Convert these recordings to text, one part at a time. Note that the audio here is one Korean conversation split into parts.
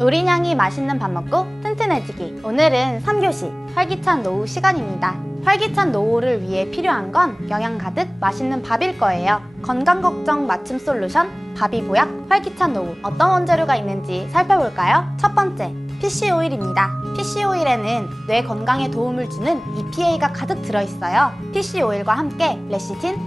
우리냥이 맛있는 밥 먹고 튼튼해지기. 오늘은 3교시 활기찬 노후 시간입니다. 활기찬 노후를 위해 필요한 건 영양 가득 맛있는 밥일 거예요. 건강 걱정 맞춤 솔루션 밥이 보약 활기찬 노후 어떤 원재료가 있는지 살펴볼까요? 첫 번째 PC 오일입니다. PC 오일에는 뇌 건강에 도움을 주는 EPA가 가득 들어있어요. PC 오일과 함께 레시틴,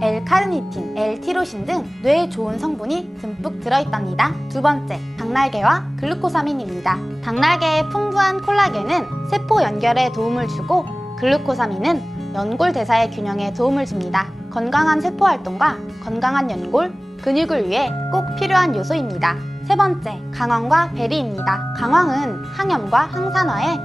L-카르니틴, L-티로신 등 뇌에 좋은 성분이 듬뿍 들어있답니다. 두 번째, 닭날개와 글루코사민입니다. 닭날개의 풍부한 콜라겐은 세포 연결에 도움을 주고 글루코사민은 연골 대사의 균형에 도움을 줍니다. 건강한 세포 활동과 건강한 연골, 근육을 위해 꼭 필요한 요소입니다. 세 번째, 강황과 베리입니다. 강황은 항염과 항산화에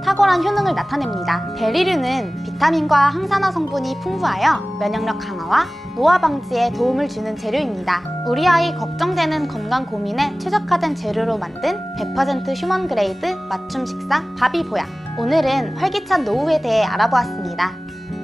탁월한 효능을 나타냅니다. 베리류는 비타민과 항산화 성분이 풍부하여 면역력 강화와 노화 방지에 도움을 주는 재료입니다. 우리 아이 걱정되는 건강 고민에 최적화된 재료로 만든 100% 휴먼 그레이드 맞춤 식사 밥이 보약. 오늘은 활기찬 노후에 대해 알아보았습니다.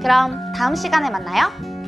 그럼 다음 시간에 만나요.